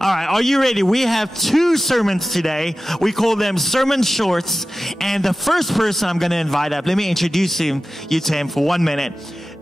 All right, are you ready? We have two sermons today. We call them sermon shorts. And the first person I'm going to invite up, let me introduce him, you to him for one minute.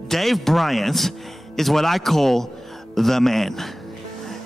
Dave Bryant is what I call the man.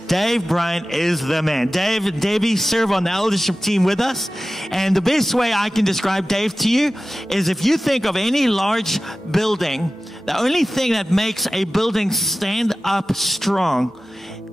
Dave Bryant is the man. Dave, Davey serve on the eldership team with us. And the best way I can describe Dave to you is if you think of any large building, the only thing that makes a building stand up strong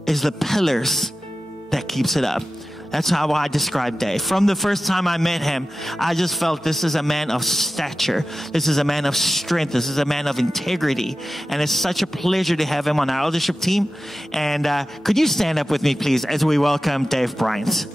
is the pillars that keeps it up. That's how I describe Dave. From the first time I met him, I just felt this is a man of stature. This is a man of strength. This is a man of integrity. And it's such a pleasure to have him on our eldership team. And uh, could you stand up with me, please, as we welcome Dave Bryant?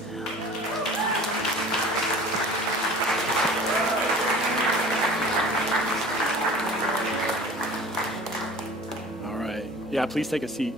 All right. Yeah, please take a seat.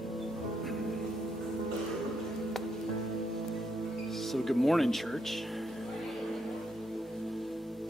So, good morning, church.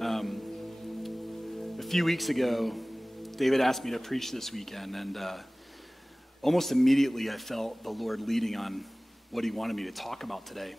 Um, a few weeks ago, David asked me to preach this weekend, and uh, almost immediately I felt the Lord leading on what he wanted me to talk about today.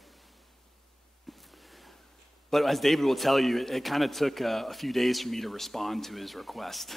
But as David will tell you, it, it kind of took a, a, few days for me to respond to his request.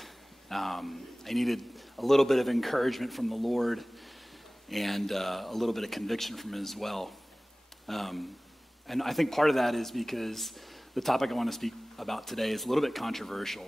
Um, I needed a little bit of encouragement from the Lord and uh, a little bit of conviction from him as well. Um, and I think part of that is because the topic I want to speak about today is a little bit controversial.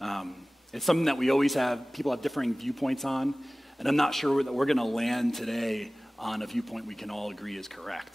Um, it's something that we always have, people have differing viewpoints on, and I'm not sure that we're going to land today on a viewpoint we can all agree is correct.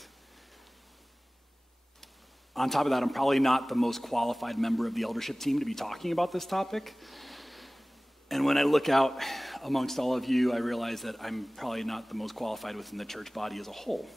On top of that, I'm probably not the most qualified member of the eldership team to be talking about this topic. And when I look out amongst all of you, I realize that I'm probably not the most qualified within the church body as a whole.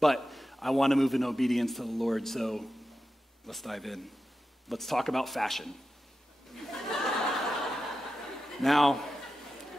But I want to move in obedience to the Lord, so let's dive in. Let's talk about fashion. now,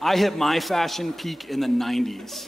I hit my fashion peak in the 90s,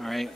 all right?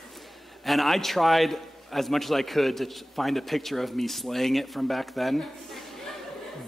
And I tried as much as I could to find a picture of me slaying it from back then.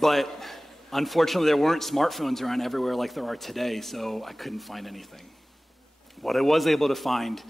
But unfortunately, there weren't smartphones around everywhere like there are today, so I couldn't find anything. What I was able to find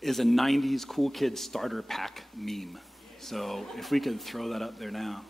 is a 90s cool kid starter pack meme. So if we could throw that up there now.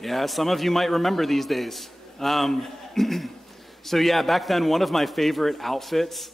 Yeah, some of you might remember these days. Um, so yeah, back then one of my favorite outfits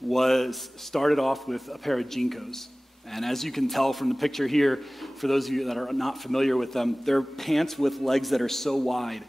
was started off with a pair of JNCOs. And as you can tell from the picture here, for those of you that are not familiar with them, they're pants with legs that are so wide,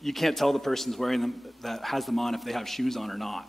you can't tell the person's wearing them that has them on if they have shoes on or not.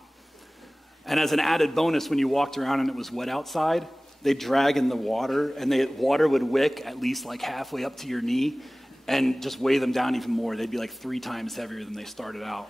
And as an added bonus, when you walked around and it was wet outside, they'd drag in the water, and the water would wick at least like halfway up to your knee and just weigh them down even more. They'd be like three times heavier than they started out.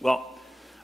Well,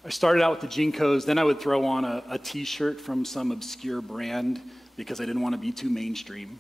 I started out with the JNCOs, then I would throw on a a t-shirt from some obscure brand because I didn't want to be too mainstream.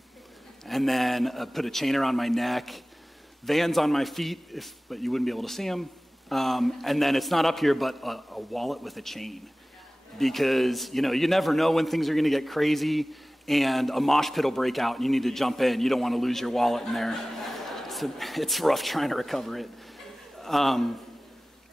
And then uh, put a chain around my neck, Vans on my feet, if, but you wouldn't be able to see them. Um, and then it's not up here, but a, a wallet with a chain. Because, you know, you never know when things are going to get crazy and a mosh pit will break out and you need to jump in. You don't want to lose your wallet in there. It's, a, it's rough trying to recover it. Um,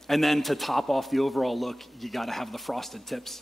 and then to top off the overall look, you got to have the frosted tips.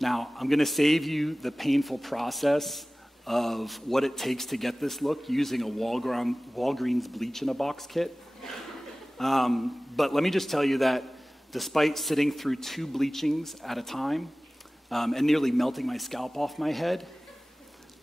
Now, I'm going to save you the painful process of what it takes to get this look using a Walgreens bleach in a box kit. Um, but let me just tell you that despite sitting through two bleachings at a time um, and nearly melting my scalp off my head,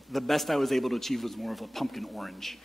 the best I was able to achieve was more of a pumpkin orange.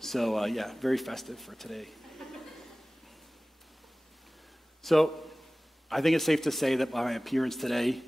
So, uh, yeah, very festive for today. So, I think it's safe to say that by my appearance today,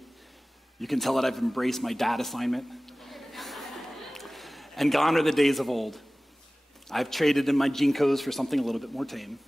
you can tell that I've embraced my dad assignment. and gone are the days of old. I've traded in my JNCOs for something a little bit more tame.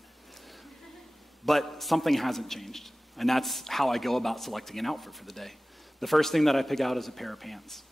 But something hasn't changed. And that's how I go about selecting an outfit for the day. The first thing that I pick out is a pair of pants.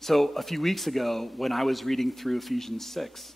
So a few weeks ago, when I was reading through Ephesians 6,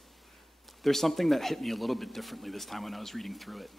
there's something that hit me a little bit differently this time when I was reading through it.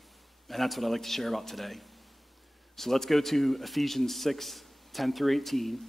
And that's what I'd like to share about today. So let's go to Ephesians 6, 10 through 18,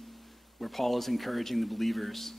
where Paul is encouraging the believers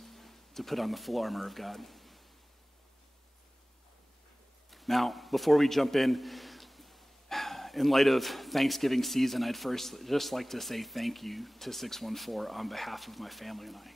to put on the full armor of God. Now, before we jump in, in light of Thanksgiving season, I'd first just like to say thank you to 614 on behalf of my family and I.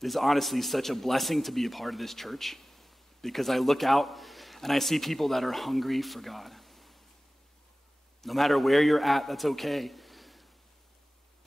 It is honestly such a blessing to be a part of this church because I look out and I see people that are hungry for God. No matter where you're at, that's okay.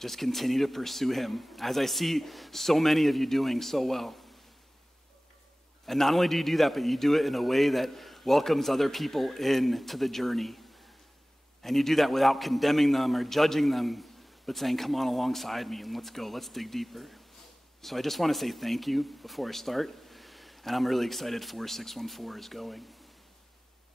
Just continue to pursue Him, as I see so many of you doing so well. And not only do you do that, but you do it in a way that welcomes other people in to the journey. And you do that without condemning them or judging them, but saying, Come on alongside me and let's go, let's dig deeper. So I just want to say thank you before I start. And I'm really excited for where 614 is going.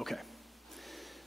Okay.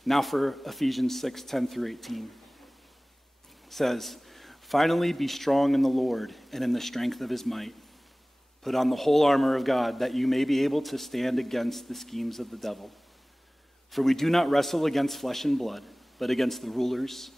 Now for Ephesians 6 10 through 18. It says, Finally, be strong in the Lord and in the strength of his might. Put on the whole armor of God that you may be able to stand against the schemes of the devil. For we do not wrestle against flesh and blood, but against the rulers,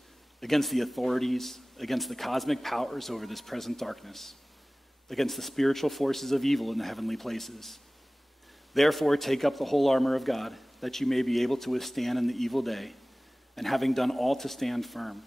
against the authorities, against the cosmic powers over this present darkness, against the spiritual forces of evil in the heavenly places. Therefore, take up the whole armor of God, that you may be able to withstand in the evil day, and having done all to stand firm.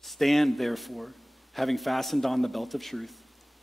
Stand, therefore, having fastened on the belt of truth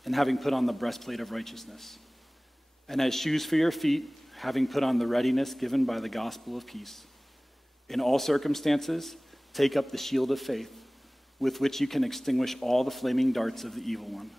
and having put on the breastplate of righteousness. And as shoes for your feet, having put on the readiness given by the gospel of peace. In all circumstances, take up the shield of faith, with which you can extinguish all the flaming darts of the evil one.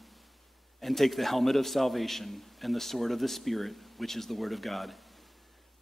And take the helmet of salvation and the sword of the Spirit, which is the word of God,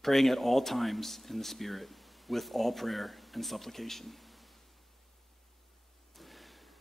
praying at all times in the Spirit, with all prayer and supplication.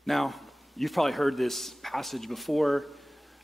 Now, you've probably heard this passage before.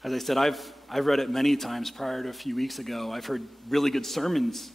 As I said, I've, I've read it many times prior to a few weeks ago. I've heard really good sermons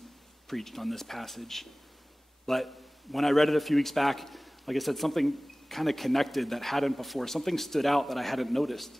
preached on this passage. But when I read it a few weeks back, like I said, something kind of connected that hadn't before. Something stood out that I hadn't noticed.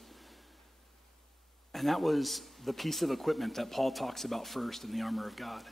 And that was the piece of equipment that Paul talks about first in the armor of God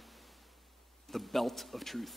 the belt of truth.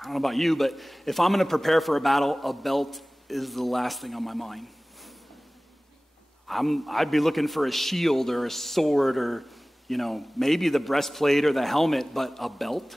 I don't know about you, but if I'm going to prepare for a battle, a belt is the last thing on my mind. I'm, I'd be looking for a shield or a sword or, you know, maybe the breastplate or the helmet, but a belt?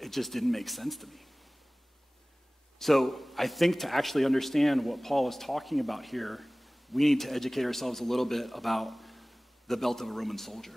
It just didn't make sense to me. So I think to actually understand what Paul is talking about here, we need to educate ourselves a little bit about the belt of a Roman soldier.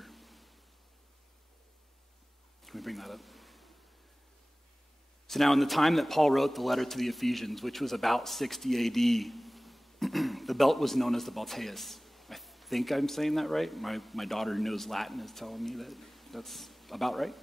Can we bring that up? So now, in the time that Paul wrote the letter to the Ephesians, which was about 60 AD, the belt was known as the Balteus. I think I'm saying that right. My, my daughter who knows Latin is telling me that that's about right.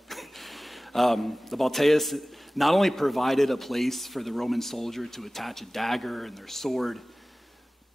um, the Balteus not only provided a place for the Roman soldier to attach a dagger and their sword,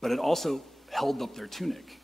but it also held up their tunic.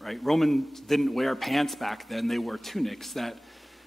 Right? Romans didn't wear pants back then, they wore tunics that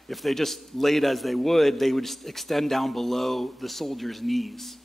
if they just laid as they would, they would extend down below the soldier's knees.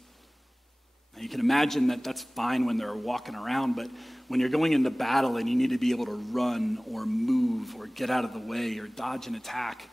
You can imagine that that's fine when they're walking around, but when you're going into battle and you need to be able to run or move or get out of the way or dodge an attack,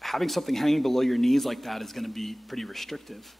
having something hanging below your knees like that is going to be pretty restrictive.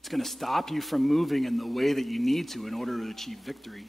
It's going to stop you from moving in the way that you need to in order to achieve victory.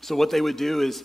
So, what they would do is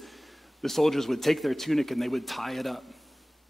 the soldiers would take their tunic and they would tie it up.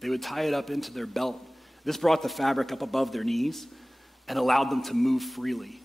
They would tie it up into their belt. This brought the fabric up above their knees and allowed them to move freely.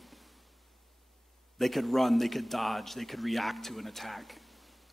They could run, they could dodge, they could react to an attack.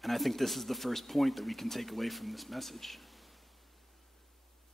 And I think this is the first point that we can take away from this message.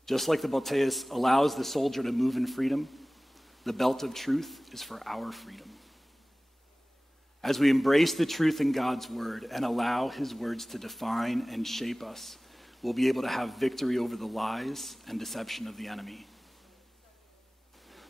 Just like the Balteus allows the soldier to move in freedom, the belt of truth is for our freedom. As we embrace the truth in God's word and allow his words to define and shape us, we'll be able to have victory over the lies and deception of the enemy.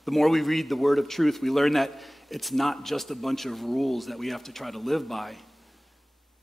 The more we read the word of truth, we learn that it's not just a bunch of rules that we have to try to live by.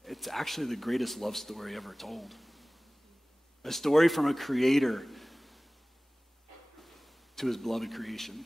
It's actually the greatest love story ever told. A story from a creator to his beloved creation,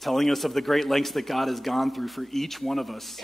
telling us of the great lengths that God has gone through for each one of us.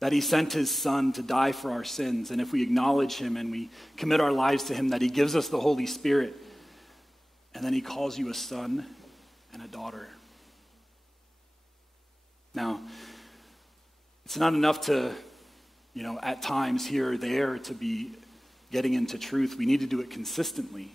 That he sent his son to die for our sins. And if we acknowledge him and we commit our lives to him, that he gives us the Holy Spirit and then he calls you a son and a daughter. Now, it's not enough to, you know, at times here or there to be getting into truth, we need to do it consistently.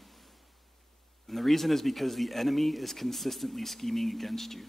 And the reason is because the enemy is consistently scheming against you.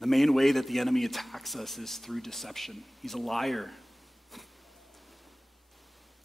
The main way that the enemy attacks us is through deception. He's a liar.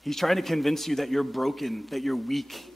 He's trying to convince you that you're broken, that you're weak,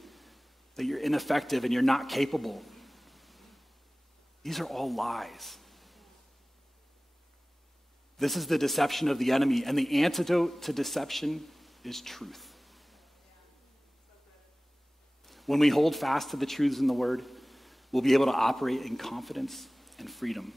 that you're ineffective, and you're not capable. These are all lies. This is the deception of the enemy, and the antidote to deception is truth. When we hold fast to the truths in the Word, we'll be able to operate in confidence and freedom,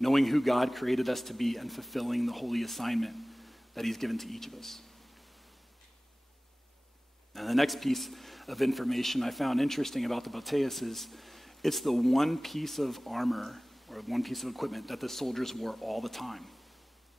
knowing who God created us to be and fulfilling the holy assignment that He's given to each of us. And the next piece of information I found interesting about the Balteus is it's the one piece of armor or one piece of equipment that the soldiers wore all the time,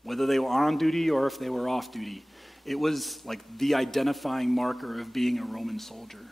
whether they were on duty or if they were off duty. It was like the identifying marker of being a Roman soldier.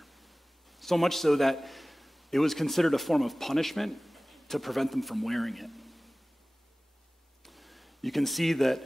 So much so that it was considered a form of punishment to prevent them from wearing it. You can see that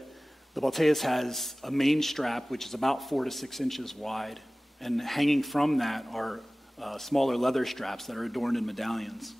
the Balteus has a main strap, which is about four to six inches wide, and hanging from that are uh, smaller leather straps that are adorned in medallions.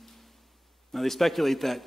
Now, they speculate that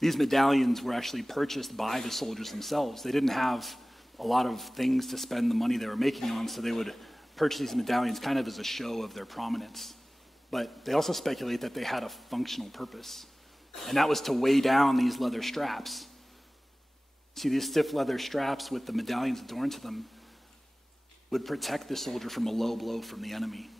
these medallions were actually purchased by the soldiers themselves. They didn't have a lot of things to spend the money they were making on, so they would purchase these medallions kind of as a show of their prominence. But they also speculate that they had a functional purpose, and that was to weigh down these leather straps. See, these stiff leather straps with the medallions adorned to them would protect the soldier from a low blow from the enemy.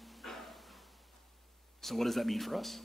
So, what does that mean for us?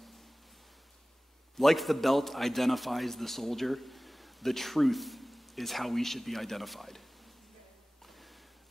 Like the belt identifies the soldier, the truth is how we should be identified.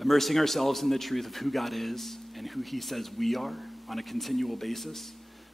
Immersing ourselves in the truth of who God is and who He says we are on a continual basis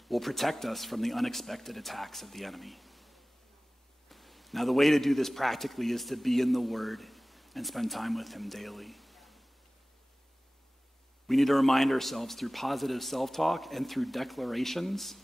will protect us from the unexpected attacks of the enemy. Now, the way to do this practically is to be in the Word and spend time with Him daily. We need to remind ourselves through positive self talk and through declarations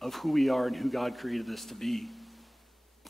of who we are and who God created us to be.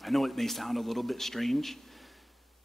I know it may sound a little bit strange,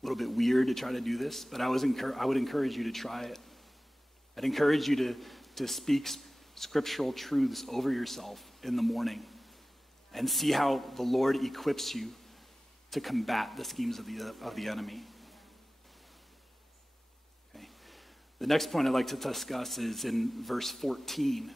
a little bit weird to try to do this, but I, was encur- I would encourage you to try it. I'd encourage you to, to speak scriptural truths over yourself in the morning and see how the Lord equips you to combat the schemes of the, of the enemy. The next point I'd like to discuss is in verse 14.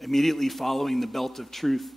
Immediately following the belt of truth,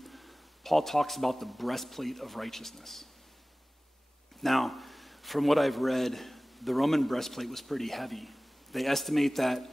Paul talks about the breastplate of righteousness. Now, from what I've read, the Roman breastplate was pretty heavy. They estimate that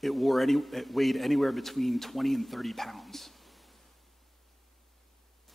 it, wore any, it weighed anywhere between 20 and 30 pounds.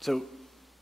So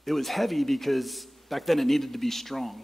it was heavy because back then it needed to be strong.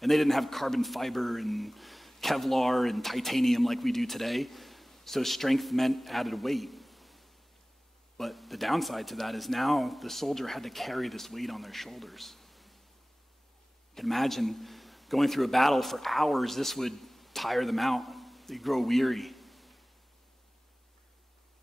And they didn't have carbon fiber and Kevlar and titanium like we do today. So strength meant added weight. But the downside to that is now the soldier had to carry this weight on their shoulders. You can imagine going through a battle for hours, this would tire them out. They'd grow weary.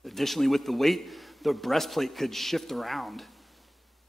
Additionally, with the weight, the breastplate could shift around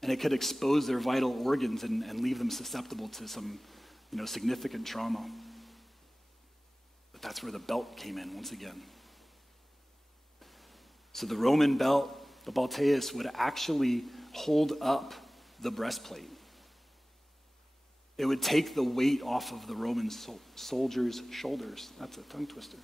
and it could expose their vital organs and, and leave them susceptible to some you know, significant trauma. But that's where the belt came in once again. So the Roman belt, the Balteus, would actually hold up the breastplate. It would take the weight off of the Roman sol- soldier's shoulders. That's a tongue twister.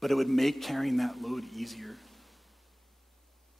But it would make carrying that load easier.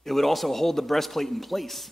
It would also hold the breastplate in place.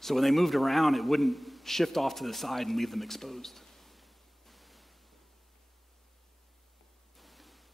So when they moved around, it wouldn't shift off to the side and leave them exposed.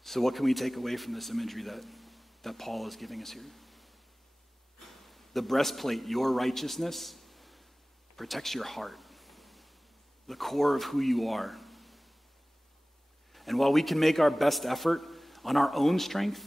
So, what can we take away from this imagery that, that Paul is giving us here? The breastplate, your righteousness, protects your heart, the core of who you are. And while we can make our best effort on our own strength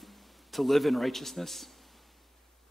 to live in righteousness,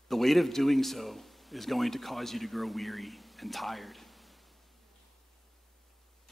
the weight of doing so is going to cause you to grow weary and tired.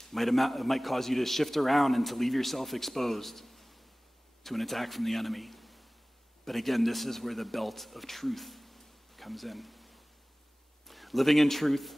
It might, it might cause you to shift around and to leave yourself exposed to an attack from the enemy. But again, this is where the belt of truth comes in. Living in truth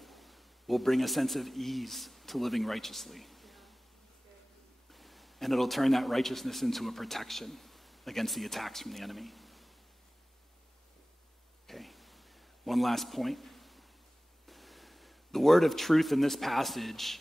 will bring a sense of ease to living righteously. and it'll turn that righteousness into a protection against the attacks from the enemy. Okay, one last point. The word of truth in this passage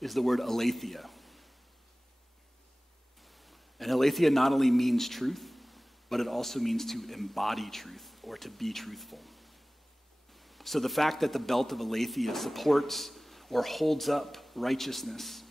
is the word aletheia. And aletheia not only means truth, but it also means to embody truth or to be truthful. So the fact that the belt of aletheia supports or holds up righteousness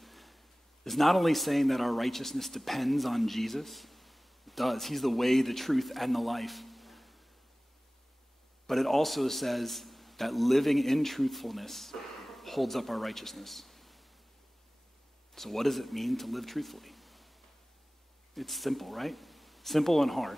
is not only saying that our righteousness depends on Jesus, it does. He's the way, the truth, and the life. But it also says that living in truthfulness holds up our righteousness. So, what does it mean to live truthfully? It's simple, right? Simple and hard.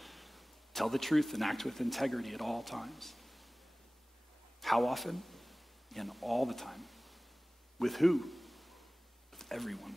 Tell the truth and act with integrity at all times. How often? And all the time. With who? With everyone.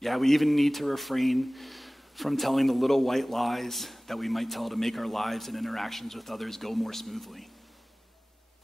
Yeah, we even need to refrain from telling the little white lies that we might tell to make our lives and interactions with others go more smoothly.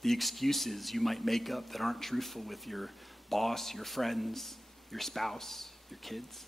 The excuses you might make up that aren't truthful with your boss, your friends, your spouse, your kids.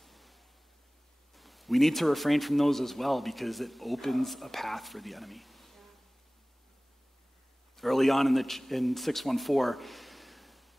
We need to refrain from those as well because it opens a path for the enemy. Early on in, the, in 614,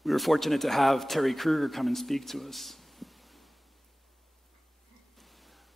we were fortunate to have Terry Kruger come and speak to us.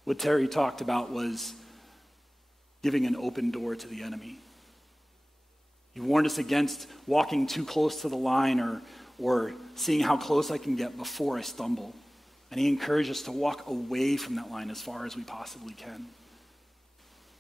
What Terry talked about was giving an open door to the enemy. He warned us against walking too close to the line or, or seeing how close I can get before I stumble. And he encouraged us to walk away from that line as far as we possibly can.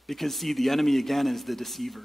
Because, see, the enemy again is the deceiver.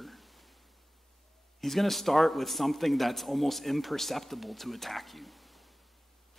He's going to start with something that's almost imperceptible to attack you.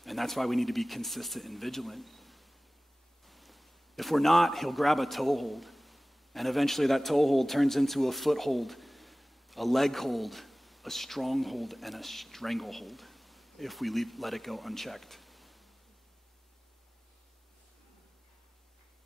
And that's why we need to be consistent and vigilant. If we're not, he'll grab a toehold. And eventually that toehold turns into a foothold, a leg hold, a stronghold, and a stranglehold if we leave, let it go unchecked.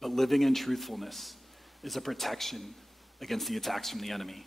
But living in truthfulness is a protection against the attacks from the enemy.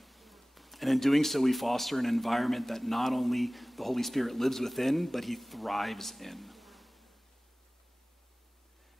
And in doing so, we foster an environment that not only the Holy Spirit lives within, but he thrives in.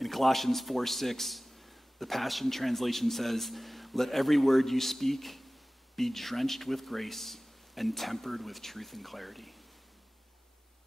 In Colossians 4 6, the Passion Translation says, Let every word you speak be drenched with grace and tempered with truth and clarity.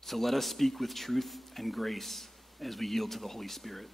So let us speak with truth and grace as we yield to the Holy Spirit.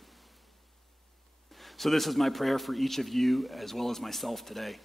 So, this is my prayer for each of you as well as myself today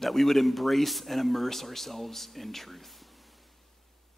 that we would embrace and immerse ourselves in truth.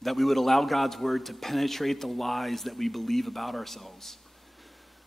That we would allow God's word to penetrate the lies that we believe about ourselves.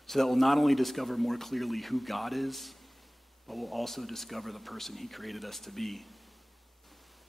So that we'll not only discover more clearly who God is, but we'll also discover the person he created us to be.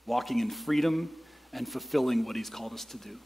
Walking in freedom and fulfilling what he's called us to do.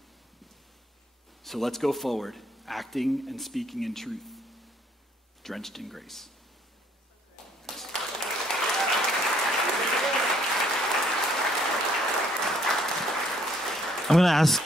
So let's go forward, acting and speaking in truth, drenched in grace. I'm going to ask.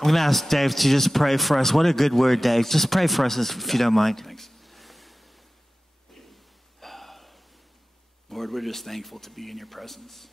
I'm going to ask Dave to just pray for us. What a good word, Dave. Just pray for us if you don't mind. Thanks. Lord, we're just thankful to be in your presence.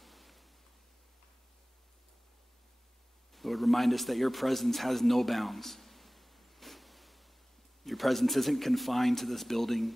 Lord, remind us that your presence has no bounds. Your presence isn't confined to this building.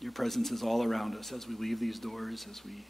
Your presence is all around us as we leave these doors, as we,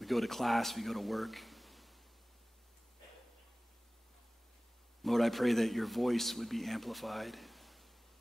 we go to class, we go to work. Lord, I pray that your voice would be amplified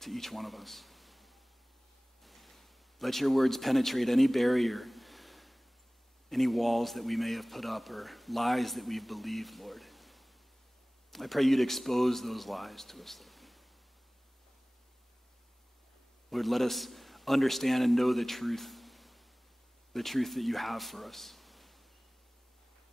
to each one of us. Let your words penetrate any barrier, any walls that we may have put up, or lies that we've believed, Lord. I pray you'd expose those lies to us, Lord. Lord, let us understand and know the truth, the truth that you have for us,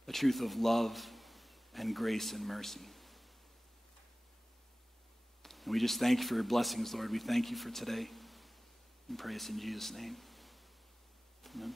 the truth of love and grace and mercy. And we just thank you for your blessings, Lord. We thank you for today. And pray us in Jesus' name. Amen.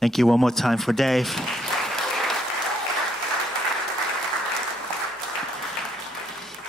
Thank you one more time for Dave.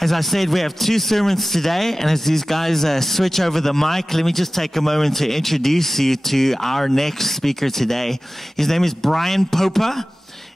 As I said, we have two sermons today, and as these guys uh, switch over the mic, let me just take a moment to introduce you to our next speaker today. His name is Bryan Popa.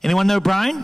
Anyone know Bryan?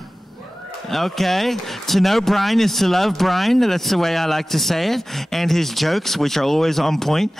Okay. To know Bryan is to love Bryan. That's the way I like to say it. And his jokes, which are always on point.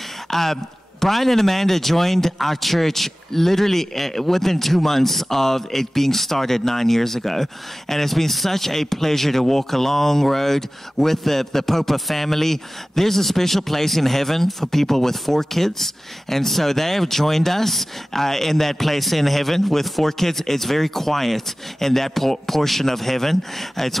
Uh, Bryan and Amanda joined our church literally uh, within two months of it being started nine years ago. And it's been such a pleasure to walk a long road with the, the Popa family. There's a special place in heaven for people with four kids. And so they have joined us uh, in that place in heaven with four kids. It's very quiet in that por- portion of heaven. It's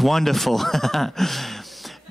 wonderful.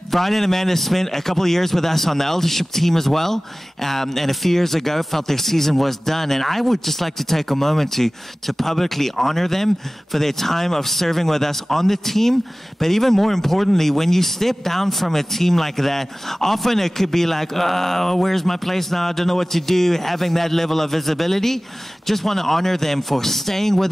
Bryan and Amanda spent a couple of years with us on the eldership team as well. Um, and a few years ago, felt their season was done. And I would just like to take a moment to, to publicly honor them for their time of serving with us on the team. But even more importantly, when you step down from a team like that, often it could be like, oh, where's my place now? I don't know what to do. Having that level of visibility. Just want to honor them for staying with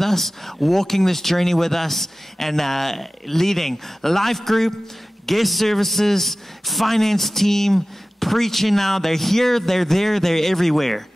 us, walking this journey with us, and uh, leading life group guest services, finance team, preaching now. They're here, they're there, they're everywhere.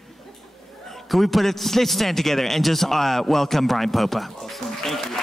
Can we put it, let's stand together and just uh, welcome Bryan Popa. Awesome. Thank you.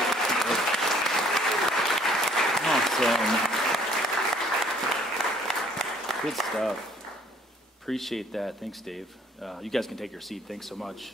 Awesome. Good stuff. Appreciate that. Thanks, Dave. Uh, you guys can take your seat. Thanks so much.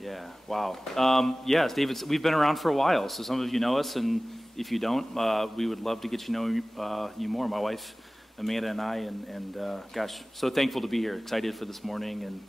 Yeah, wow. Um, yes, David, we've been around for a while, so some of you know us, and if you don't, uh, we would love to get to know uh, you more. My wife, Amanda, and I, and, and uh, gosh, so thankful to be here. Excited for this morning, and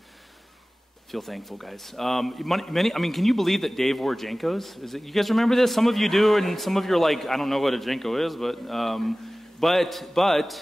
feel thankful, guys. Um, many, I mean, can you believe that Dave wore JNCOs? Is it, you guys remember this? Some of you do, and some of you are like, I don't know what a JNCO is, but, um, but, but,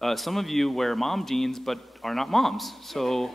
uh, some of you wear mom jeans, but are not moms. So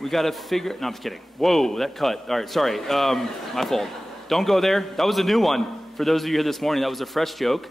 we got to figure. No, I'm just kidding. Whoa, that cut. All right, sorry. Um, my fault. Don't go there. That was a new one. For those of you here this morning, that was a fresh joke.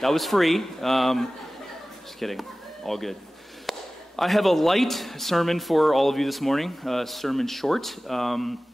That was free. Um, just kidding. All good. I have a light sermon for all of you this morning, uh, sermon short. Um,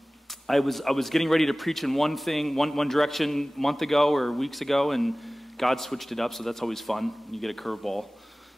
I, was, I was getting ready to preach in one thing, one, one direction month ago or weeks ago, and God switched it up, so that's always fun. You get a curveball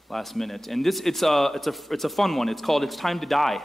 last minute. And this, it's a, it's, a, it's a fun one. It's called It's Time to Die.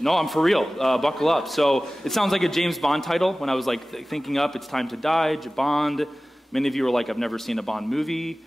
No, I'm for real. Uh, buckle up. So it sounds like a James Bond title. When I was like th- thinking up, it's time to die, Bond. Many of you were like, I've never seen a Bond movie.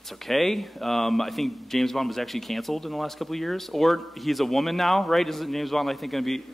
It's okay. Um, I think James Bond was actually canceled in the last couple of years. Or he's a woman now, right? Isn't James Bond, I think, going to be.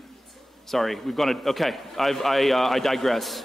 Sorry, we've gone to. Okay, I've, I, uh, I digress.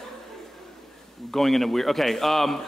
Going in a weird. Okay. Um,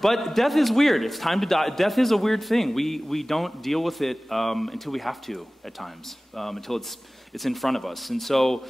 but death is weird. It's time to die. Death is a weird thing. We, we don't deal with it um, until we have to at times, um, until it's it's in front of us. And so,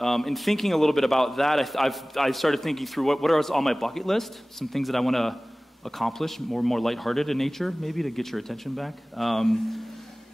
um, in thinking a little bit about that, I, have I started thinking through what, what are on my bucket list, some things that I want to accomplish, more more lighthearted in nature, maybe to get your attention back. Um,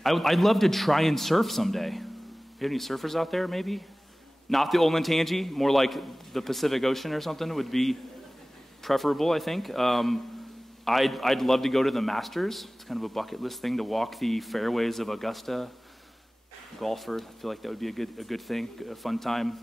I, would love to try and surf someday. You have any surfers out there, maybe? Not the Olentangy, more like the Pacific Ocean or something would be preferable, I think. Um, I'd, I'd love to go to the Masters. It's kind of a bucket list thing to walk the fairways of Augusta golfer. I feel like that would be a good, a good thing, a fun time.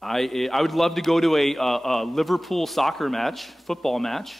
I, I would love to go to a, a, a Liverpool soccer match, football match,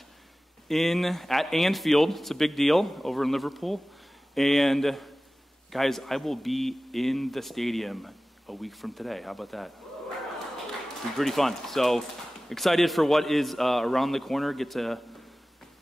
in at Anfield. It's a big deal over in Liverpool. And guys, I will be in the stadium a week from today. How about that? Be pretty fun. So excited for what is uh, around the corner. Get to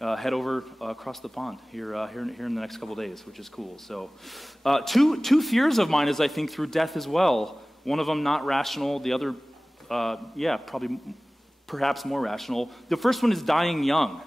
uh, head over uh, across the pond here, uh, here, here in the next couple days, which is cool. So, uh, two, two fears of mine as I think through death as well. One of them not rational, the other, uh, yeah, probably perhaps more rational. The first one is dying young.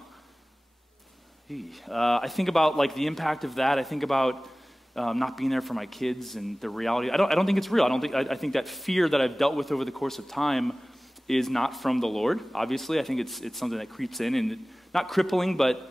Uh, I think about like the impact of that. I think about um, not being there for my kids and the reality. I don't, I don't think it's real. I don't think, I, I think that fear that I've dealt with over the course of time is not from the Lord, obviously. I think it's, it's something that creeps in and not crippling, but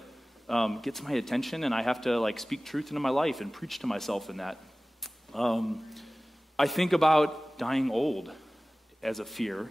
um, gets my attention, and I have to like speak truth into my life and preach to myself in that. Um, I think about dying old as a fear,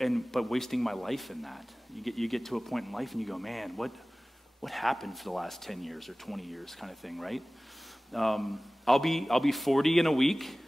and but wasting my life in that. You get you get to a point in life and you go, man, what what happened for the last ten years or twenty years, kind of thing, right? Um, I'll be I'll be forty in a week.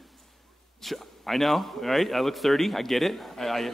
I know, right? I look thirty. I get it. I, I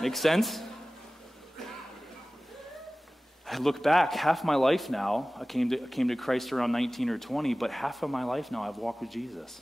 makes sense. I look back, half my life now, I came to, I came to Christ around 19 or 20, but half of my life now I've walked with Jesus.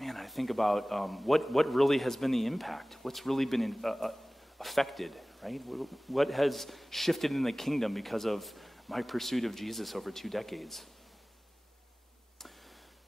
Man, I think about um, what, what really has been the impact. What's really been in, a, a, affected, right? What has shifted in the kingdom because of my pursuit of Jesus over two decades?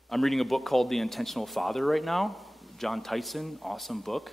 I'm reading a book called The Intentional Father right now. Jon Tyson, awesome book.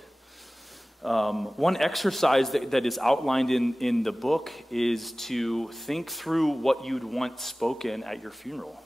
Um, one exercise that, that is outlined in, in the book is to think through what you'd want spoken at your funeral.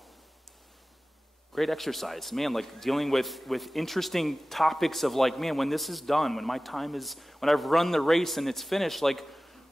Great exercise. Man, like dealing with, with interesting topics of like, man, when this is done, when my time is, when I've run the race and it's finished, like,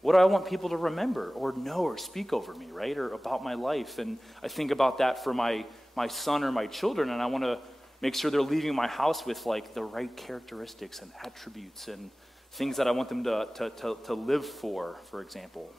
what do I want people to remember or know or speak over me, right? Or about my life. And I think about that for my, my son or my children, and I want to make sure they're leaving my house with like the right characteristics and attributes and things that I want them to, to, to, to live for, for example.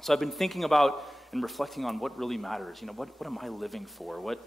So I've been thinking about and reflecting on what really matters. You know, what, what am I living for? What,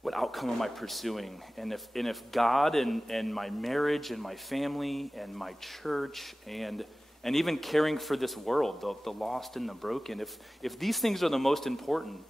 what outcome am I pursuing? And if, and if God and, and my marriage and my family and my church and, and even caring for this world, the, the lost and the broken, if, if these things are the most important,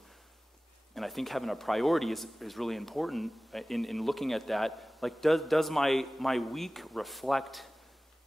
and I think having a priority is, is really important in, in looking at that, like does, does my, my week reflect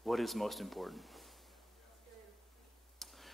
what is most important.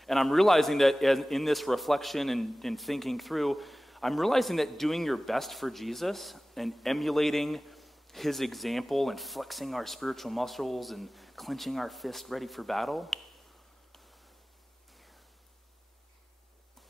And I'm realizing that in this reflection and, thinking through, I'm realizing that doing your best for Jesus and emulating his example and flexing our spiritual muscles and clenching our fist ready for battle,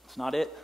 it's not it.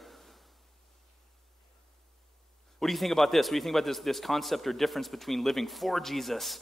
What do you think about this? What do you think about this, this concept or difference between living for Jesus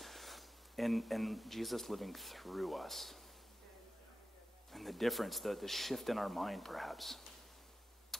and, and Jesus living through us. And the difference, the, the shift in our mind, perhaps.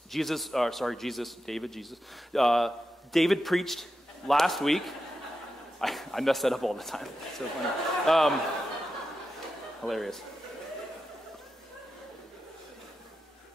Jesus, uh, sorry, Jesus, David, Jesus. Uh, David preached last week. I, I mess that up all the time. It's so funny. Um, hilarious.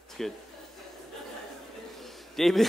It's good. David,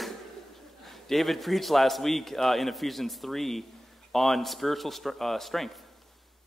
David preached last week uh, in Ephesians 3 on spiritual uh, strength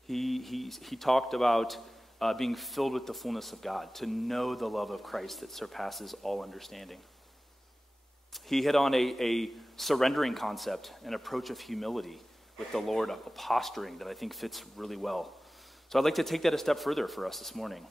he, he, he talked about uh, being filled with the fullness of God, to know the love of Christ that surpasses all understanding. He hit on a, a surrendering concept, an approach of humility with the Lord, a posturing that I think fits really well. So I'd like to take that a step further for us this morning.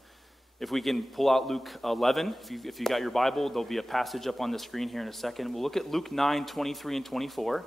If we can pull out Luke 11, if you, if you got your Bible, there'll be a passage up on the screen here in a second. We'll look at Luke 9, 23 and 24,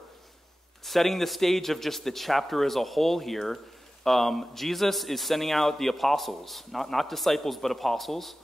setting the stage of just the chapter as a whole here um, Jesus is sending out the apostles, not, not disciples, but apostles.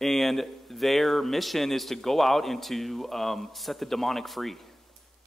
And their mission is to go out and to um, set the demonic free,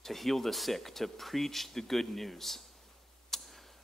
to heal the sick, to preach the good news.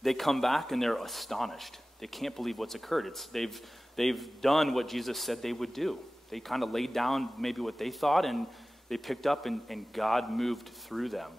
They come back and they're astonished. They can't believe what's occurred. It's, they've, they've done what Jesus said they would do. They kind of laid down maybe what they thought, and they picked up, and, and God moved through them.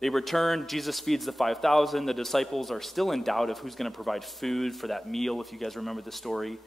They return. Jesus feeds the 5,000. The disciples are still in doubt of who's going to provide food for that meal, if you guys remember the story.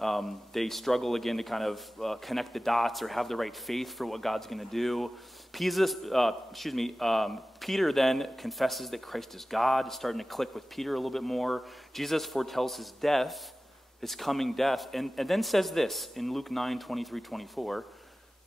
Um, they struggle again to kind of uh, connect the dots or have the right faith for what God's going to do. Jesus, uh, excuse me, um, Peter then confesses that Christ is God. It's starting to click with Peter a little bit more. Jesus foretells his death, his coming death, and, and then says this in Luke 9 23 24,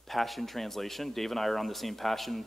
Passion Translation. Dave and I are on the same Passion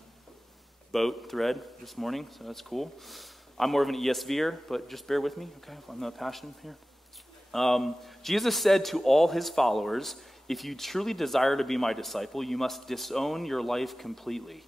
boat thread this morning, so that's cool. I'm more of an ESVer, but just bear with me, okay? I'm not passion here. Um, Jesus said to all his followers, If you truly desire to be my disciple, you must disown your life completely.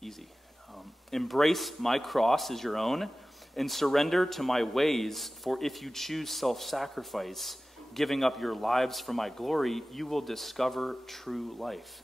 Easy. Um, embrace my cross as your own and surrender to my ways, for if you choose self sacrifice, giving up your lives for my glory, you will discover true life.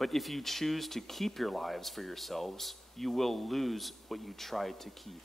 But if you choose to keep your lives for yourselves, you will lose what you tried to keep.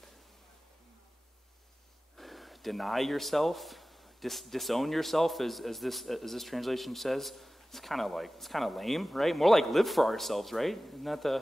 Deny yourself, dis- disown yourself, as, as, this, as this translation says. It's kind of like, it's kind of lame, right? More like live for ourselves, right? Isn't that the,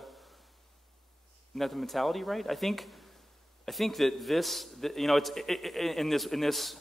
isn't that the mentality, right? I think, I think that this, you know, it's in this, in this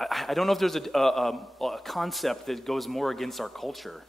I, I don't know if there's a, a, um, a concept that goes more against our culture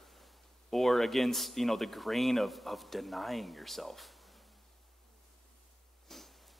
or against you know the grain of, of denying yourself.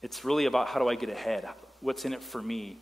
It's really about how do i get ahead? What's in it for me?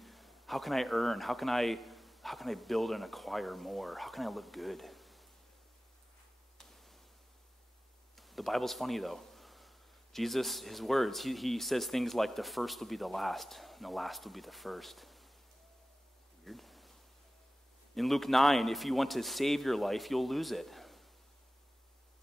How can i earn? How can i how can i build and acquire more? How can i look good? The bible's funny though. Jesus his words he, he says things like the first will be the last and the last will be the first. In Luke 9, if you want to save your life, you'll lose it.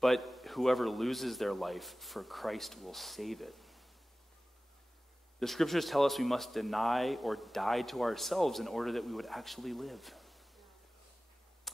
But whoever loses their life for Christ will save it. The scriptures tell us we must deny or die to ourselves in order that we would actually live.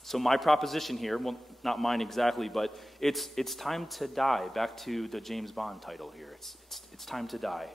So, my proposition here, well, not mine exactly, but it's, it's time to die. Back to the James Bond title here. It's, it's, it's time to die.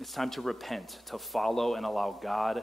It's time to repent, to follow and allow God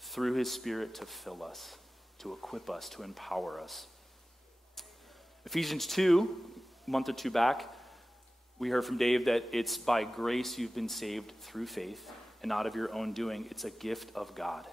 through his Spirit to fill us, to equip us, to empower us. Ephesians 2, a month or two back, we heard from Dave that it's by grace you've been saved through faith and not of your own doing. It's a gift of God.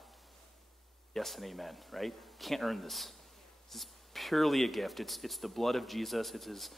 Yes and amen, right? Can't earn this. This is purely a gift. It's, it's the blood of Jesus, it's his,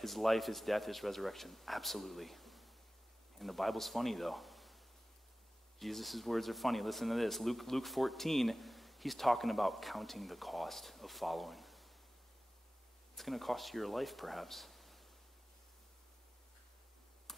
his life, his death, his resurrection. Absolutely. And the Bible's funny, though. Jesus' words are funny. Listen to this. Luke, Luke 14, he's talking about counting the cost of following. It's going to cost you your life, perhaps.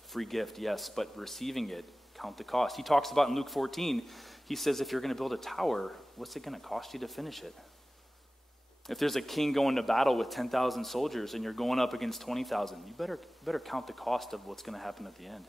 Free gift, yes, but receiving it, count the cost. He talks about in Luke 14, he says, if you're going to build a tower, what's it going to cost you to finish it? If there's a king going to battle with 10,000 soldiers and you're going up against 20,000, you better, better count the cost of what's going to happen at the end,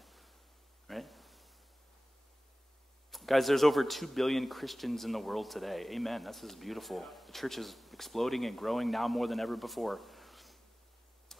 right? Guys, there's over 2 billion Christians in the world today. Amen. This is beautiful. The church is exploding and growing now more than ever before.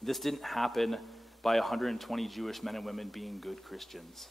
This didn't happen by 120 Jewish men and women being good Christians,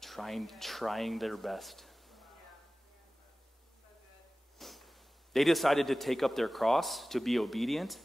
trying, trying their best. They decided to take up their cross, to be obedient.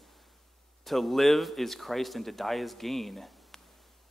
To live is Christ and to die is gain.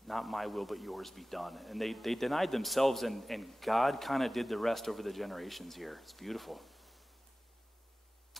Not my will, but yours be done. And they, they denied themselves, and, and God kind of did the rest over the generations here. It's beautiful.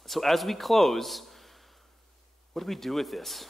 So, as we close, what do we do with this?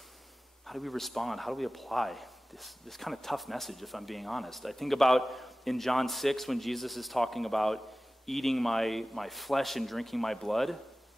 How do we respond? How do we apply this, this kind of tough message, if I'm being honest? I think about in John 6 when Jesus is talking about eating my, my flesh and drinking my blood.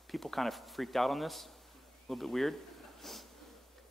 People kind of freaked out on this. A little bit weird.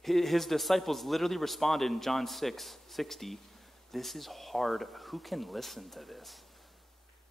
His disciples literally responded in John 6 60, This is hard. Who can listen to this?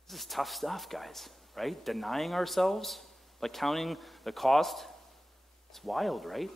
This is tough stuff, guys, right? Denying ourselves, like counting the cost. It's wild, right?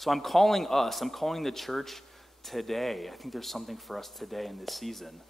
So I'm calling us, I'm calling the church today. I think there's something for us today in this season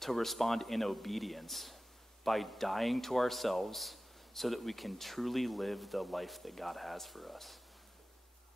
to respond in obedience by dying to ourselves so that we can truly live the life that God has for us.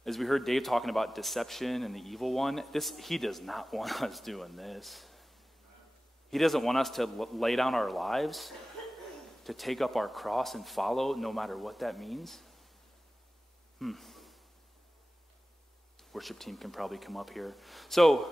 As we heard Dave talking about deception and the evil one, this, he does not want us doing this. He doesn't want us to lay down our lives, to take up our cross and follow, no matter what that means. Hmm. Worship team can probably come up here. So,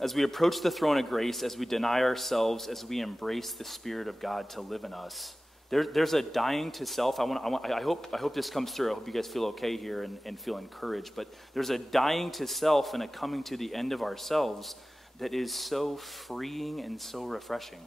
as we approach the throne of grace, as we deny ourselves, as we embrace the Spirit of God to live in us, there, there's a dying to self. I, want, I, want, I, hope, I hope this comes through. I hope you guys feel okay here and, and feel encouraged. But there's a dying to self and a coming to the end of ourselves that is so freeing and so refreshing.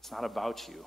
It's not about you.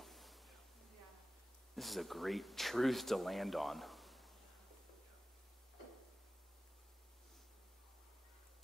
This is a great truth to land on.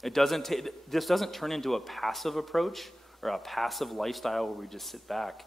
It doesn't t- this doesn't turn into a passive approach or a passive lifestyle where we just sit back.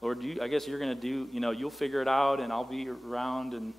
Lord, you, I guess you're going to do, you know, you'll figure it out and I'll be around. And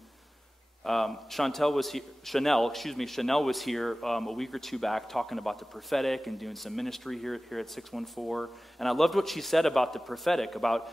um, Chantel was here, Chanel, excuse me, Chanel was here um, a week or two back talking about the prophetic and doing some ministry here, here at 614. And I loved what she said about the prophetic, about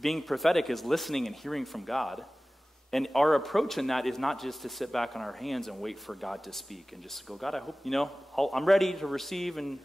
being prophetic is listening and hearing from God. And our approach in that is not just to sit back on our hands and wait for God to speak and just go, God, I hope, you know, i am ready to receive and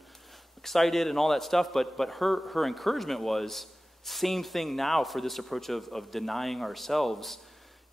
excited and all that stuff. But, but her, her encouragement was, same thing now for this approach of, of denying ourselves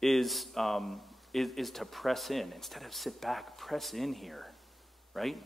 is, um, is, is to press in. Instead of sit back, press in here, right?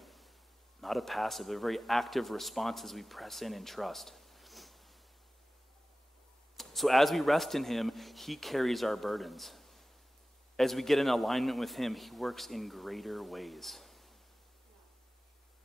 Not a passive, a very active response as we press in and trust. So as we rest in Him, He carries our burdens. As we get in alignment with Him, He works in greater ways.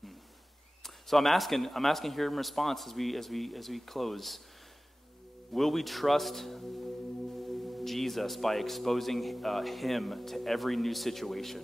Hmm. So I'm asking, I'm asking here in response as we, as we, as we close will we trust Jesus by exposing uh, Him to every new situation?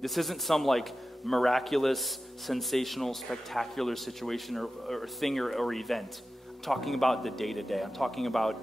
This isn't some like miraculous, sensational, spectacular situation or, or thing or, or event. Talking about the day to day. I'm talking about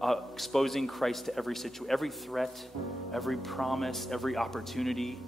uh, exposing Christ to every situation, every threat, every promise, every opportunity,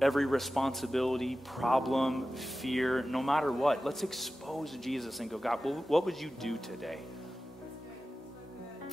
every responsibility, problem, fear, no matter what. Let's expose Jesus and go, God, what would you do today?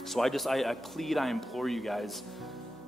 So I just, I, I plead, I implore you guys,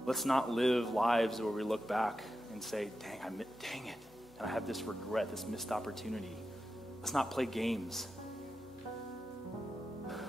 let's not live lives where we look back and say, dang, I, dang it, and I have this regret, this missed opportunity. Let's not play games.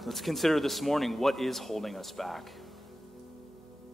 Let's consider this morning what is holding us back.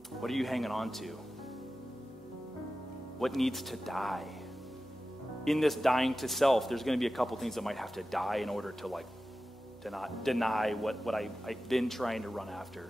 What are you hanging on to? What needs to die? In this dying to self, there's going to be a couple things that might have to die in order to like to not deny what, what I, I've been trying to run after.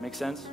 Make sense?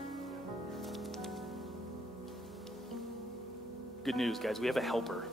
Good news, guys. We have a helper.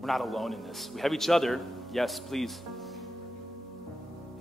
We're not alone in this. We have each other. Yes, please.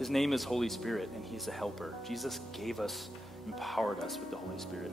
His name is Holy Spirit, and He's a helper. Jesus gave us, empowered us with the Holy Spirit.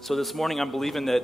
So this morning, I'm believing that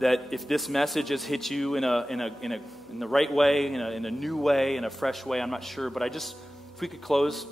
that if this message has hit you in a in a in a in the right way, in a in a new way, in a fresh way, I'm not sure, but I just if we could close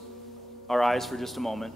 our eyes for just a moment,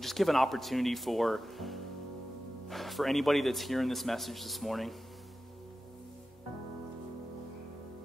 just give an opportunity for for anybody that's hearing this message this morning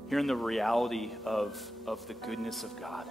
hearing the reality of, of the goodness of God.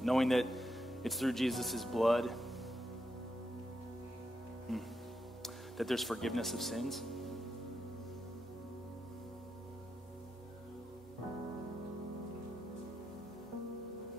Knowing that it's through Jesus' blood hmm, that there's forgiveness of sins.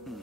Hmm.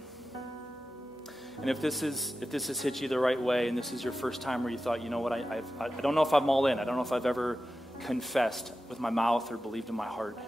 And if this is if this has hit you the right way, and this is your first time where you thought, you know what, I I've, I don't know if I'm all in. I don't know if I've ever confessed with my mouth or believed in my heart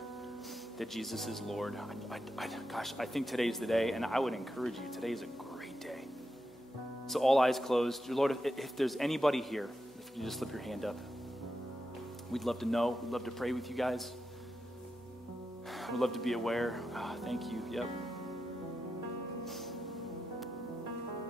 that Jesus is Lord. I, I, gosh, I think today's the day, and I would encourage you, today is a great day. So, all eyes closed. Your Lord, if, if there's anybody here, if you just slip your hand up, we'd love to know. We'd love to pray with you guys. We'd love to be aware. Oh, thank you. Yep.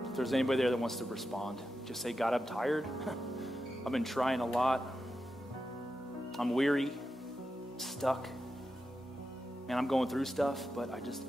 If there's anybody there that wants to respond, just say, God, I'm tired. I've been trying a lot. I'm weary, stuck. Man, I'm going through stuff, but I just,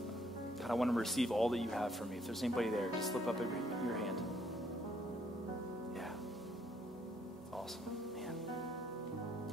God, I want to receive all that you have for me. If there's anybody there, just slip up your hand. Yeah. Awesome. Man.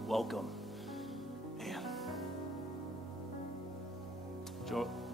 Welcome. Man.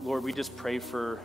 Lord, we just pray for,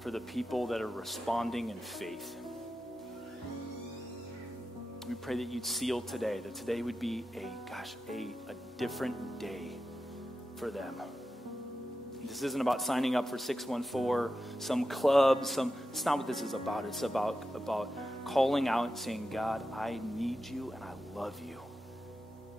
for the people that are responding in faith. We pray that you'd seal today, that today would be a, gosh, a, a different day for them. This isn't about signing up for 614, some club, some it's not what this is about. It's about about calling out and saying, God, I need you and I love you.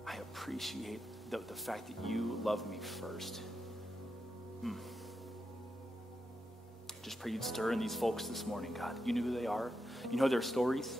I appreciate the, the fact that you love me first. Hmm. Just pray you'd stir in these folks this morning, God. You know who they are. You know their stories.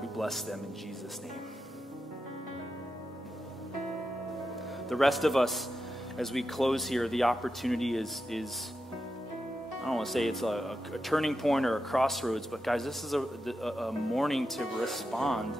We bless them in Jesus' name. The rest of us, as we close here, the opportunity is, is I don't want to say it's a, a, turning point or a crossroads, but guys, this is a, a, a morning to respond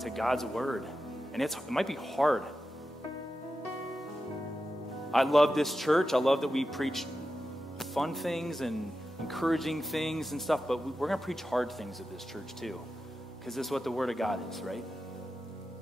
to God's word. And it's, it might be hard. I love this church. I love that we preach fun things and encouraging things and stuff, but we're going to preach hard things at this church too because this is what the Word of God is, right?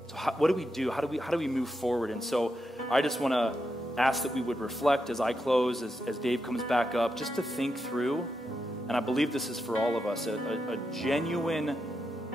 So, how, what do we do? How do we, how do we move forward? And so, I just want to ask that we would reflect as I close, as, as Dave comes back up, just to think through, and I believe this is for all of us, a, a, a genuine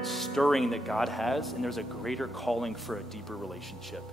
stirring that God has, and there's a greater calling for a deeper relationship,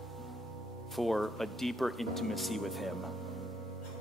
for a deeper intimacy with Him.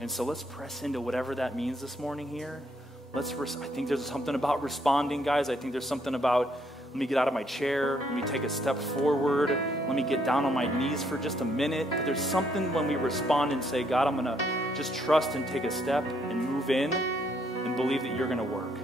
And so let's press into whatever that means this morning here. Let's. Res- I think there's something about responding, guys. I think there's something about let me get out of my chair. Let me take a step forward. Let me get down on my knees for just a minute. But there's something when we respond and say, God, I'm going to just trust and take a step and move in and believe that you're going to work.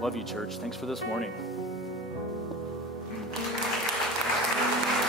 Love you, church. Thanks for this morning.